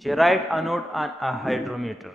چې رائټ ا نوټ آن ا هایدرومیټر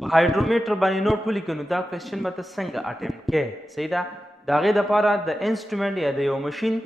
په هایدرومیټر باندې نوټ ولیکو نو دا کوېشن به ته څنګه اټمپټ کې صحیح ده د هغې دپاره د انسټرومنټ یا د یو ماشین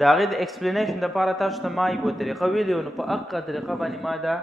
د هغې د ایکسپلینیشن دپاره تاسو ته ما یوه طریقه ویلې نو په هغه طریقه باندې ما دا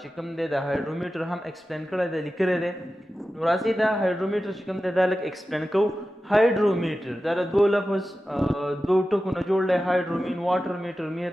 چې کوم دی د هایدرومیټر هم ایکسپلین کړی دی لیکلی دی نو راځئ دا هایدرومیټر چې کوم دی دا لږ ایکسپلین کوو هایدرومیټر دا د دوه لفظ دوه ټکو نه جوړ دی هایدرومین واټر میټر میر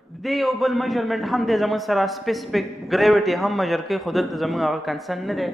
دی یو بل میجرمنټ هم دی زموږ سره سپیسیفیک ګریویټي هم میجر کوي خو دلته زموږ هغه کنسرن نه دی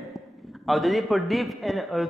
او د دې په ډیپ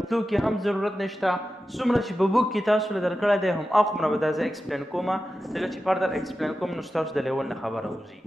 تلو کې هم ضرورت نشته څومره چې په بوک کې تاسو له درکړه دی هم اخومره به دا زه ایکسپلین کوم ځکه چې فردر ایکسپلین کوم نو تاسو د لیول نه خبره وځي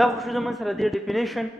دا خو شو زموږ سره د ډیفینیشن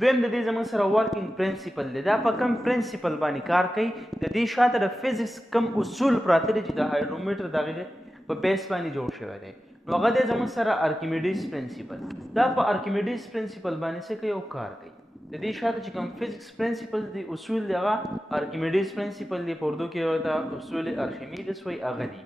دویم د دې زموږ سره ورکینګ پرنسپل دی دا په کم پرنسپل باندې کار کوي د دې شاته د فزکس کم اصول پراته دي چې د هایډرومیټر دغه په بیس باندې جوړ شوی دی نو هغه دی زموږ سره ارکیمیډیز پرنسپل دا په ارکیمیډیز پرنسپل باندې څه کوي او کار کوي د دې شاته چې کوم فزیکس پرنسپل دی اصول دی هغه ارکیمیډیز پرنسپل دی په اردو کې ورته اصول ارخیمیدس وایي هغه دي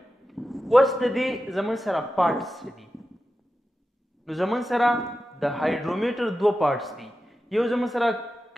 اوس د دې زموږ سره پارټس دي نو زموږ سره د هایډرومیټر دوه پارټس دي یو زموږ سره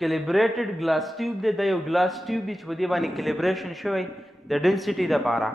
کلیبریټډ ګلاس ټیوب دی دا یو ګلاس ټیوب دی چې په دې باندې کلیبریشن شوی د ډنسټي لپاره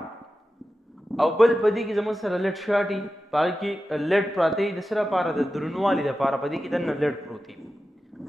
او بل په دې کې زموږ سره لټ شاټي په هغه کې لټ پراته د سره لپاره د درنوالي لپاره په دې کې دنه لټ پروت دی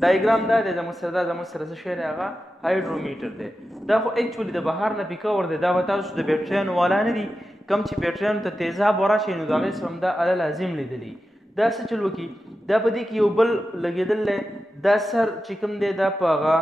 ډایګرام دا دی زموږ سره دا زموږ سره څه شی دی هغه هایډرومیټر دی دا خو اکچولی د بهر نه پیکور دی دا به تاسو د بیټریانو والا نه دي کم چې بیټریانو ته تیزاب ورشي نو د هغې سره همدا اله لازم لیدلی دا څه چل وکړي دا په دې کې یو بل لګېدل دی دا سر چې کوم دی دا په هغه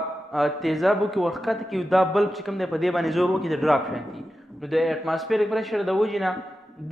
تیزابو کې ورښکته کړي دا بلب چې کوم دی په دې باندې زور وکړي د ډراپ شانتي نو د اټماسفیرک پرشر د وجې نه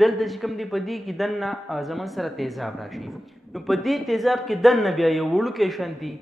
دلته چې کوم دی په دې کې دننه زمون سره تیزاب راشي نو په دې تیزاب کې دننه بیا یو وړوکی شانتي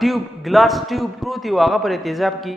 ټیوب ګلاس ټیوب پروتي او هغه پر تیزاب کې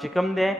چې کوم دی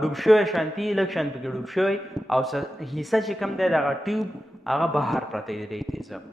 ډوب شوی شانتي لږ شان پکې ډوب شوی او حصہ چې کوم دی دغه ټیوب هغه بهر پرته دی تیزاب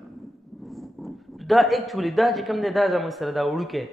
دا اکچولی دا چې کوم دی دا زمون سره دا وړوکی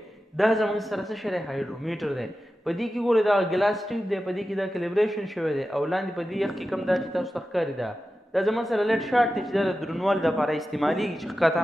دا زمونږ سره څه شی دی هایډرومیټر دی په دې کې ګورئ دا ګلاس ټیوب دی په دې کې دا کلیبریشن شوی دی او لاندې په دې یخ کې کم دا چې تاسو ته ښکاري دا دا زمونږ سره لټ شارټ دی چې دا د درنوالي لپاره استعمالیږي چې ښکته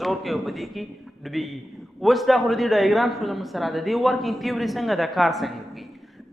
زور کوي په دې کې ډوبېږي اوس دا خو د دې ډایګرام شو زمونږ سره د دې ورکینګ تیوري څنګه دا کار څنګه کوي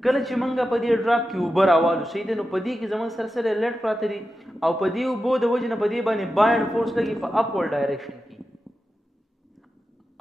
کله چې مونږ په دې ډراپ کې اوبه راوالو صحیح دی نو په دې کې زمونږ سره سره لټ پراته دي او په دې اوبو د وجې نه په دې باندې بایډ فورس لګي په اپورډ ډایرکشن کې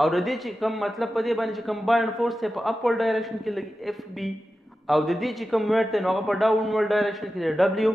او د دې چې کوم مطلب په دې باندې چې کوم بایند فورس ته په اپورډ ډایریکشن کې لګي اف بي او د دې چې کوم ویټ ته نو هغه په ډاون ورډ ډایریکشن کې دی ډبلیو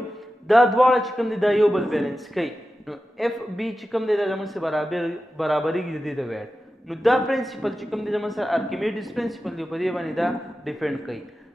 دا دواړه چې کوم دی دا یو بل بیلانس کوي نو اف بي چې کوم دی دا زموږ سره برابر برابرېږي د دې د ویټ نو دا پرنسپل چې کوم دی زموږ سره ارکیمیډیس پرنسپل دی په دې باندې دا ډیپند کوي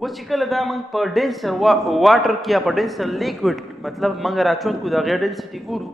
اوس چې کله دا موږ په ډینسر واټر کې یا په ډینسر لیکوډ مطلب موږ راچوت کو دا غیر ډینسټي ګورو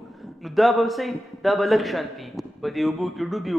نو دا به سي دا به لک شانتي په دې وبو کې ډوبي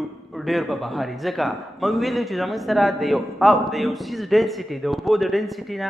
ډیر به بهاري ځکه موږ ویلو چې زموږ سره د یو او د یو سیز ډینسټي د وبو د ډینسټي نه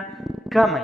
کمه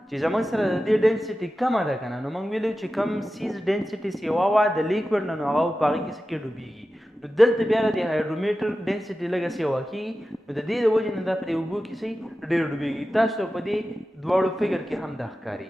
چې زمونږ سره د دې ډنسټي کمه ده کنه نو مونږ ویلو چې کم سیز ډنسټي سیوا وا د لیکوډ نه نو هغه په هغه کې سکه ډوبېږي نو دلته بیا د هایډرومیټر ډنسټي لګه سیوا کی نو د دې د وجې نه دا په دې وبو کې سي ډېر ډوبېږي تاسو په دې دواړو فګر کې هم دا ښکاری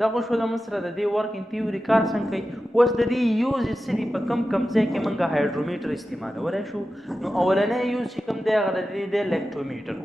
دا خو شوله موږ سره د دې ورکینګ تیوري کار څنګه کوي اوس د دې یوز څه دي په کم کم ځای کې موږ هایډرومیټر استعمالولی شو نو اولنی یوز چې کوم دی هغه د دې دی لیکټومیټر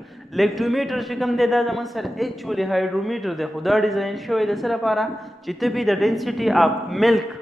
لیکټومیټر چې کوم دی دا زموږ سره اکچولي هایډرومیټر دی خو دا ډیزاین شوی د څه لپاره چې ته به د ډینسټي اف ملک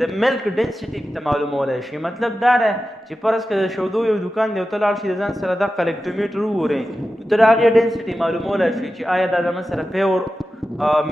د ملک ډینسټي ته معلومولی شي مطلب دا دی چې پرس که د شودو یو دکان دی او ته لاړ شي د ځان سره د کلکټومیټر ووري نو ته هغه ډنسټي معلومولای شي چې آیا دا زموږ سره پیور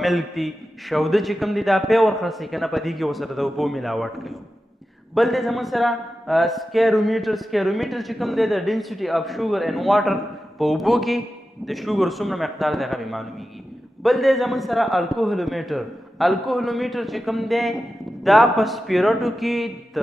ملک دی شوده چې کوم دی دا پیور خرڅي کنه په دې کې وسره د وبو ملاوټ کوي بل دې زمون سره سکیرومیټر سکیرومیټر چې کوم دی د ډنسټي اف شوګر ان واټر په وبو کې د شوګر څومره مقدار دی هغه معلومیږي بل دی زمون سره الکوهولومیټر الکوهولومیټر چې کوم دی دا په سپیرټو کې د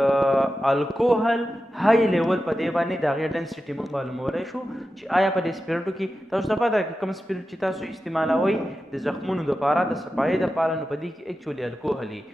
الکوهل های لیول په دی باندې د غیر ډنسټي مون معلومولای شو چې آیا په دې سپیرټو کې تاسو ته پته کې کوم سپیرټ چې تاسو استعمالوي د زخمونو لپاره د صفایي لپاره نو په دې کې اکچولي الکوهل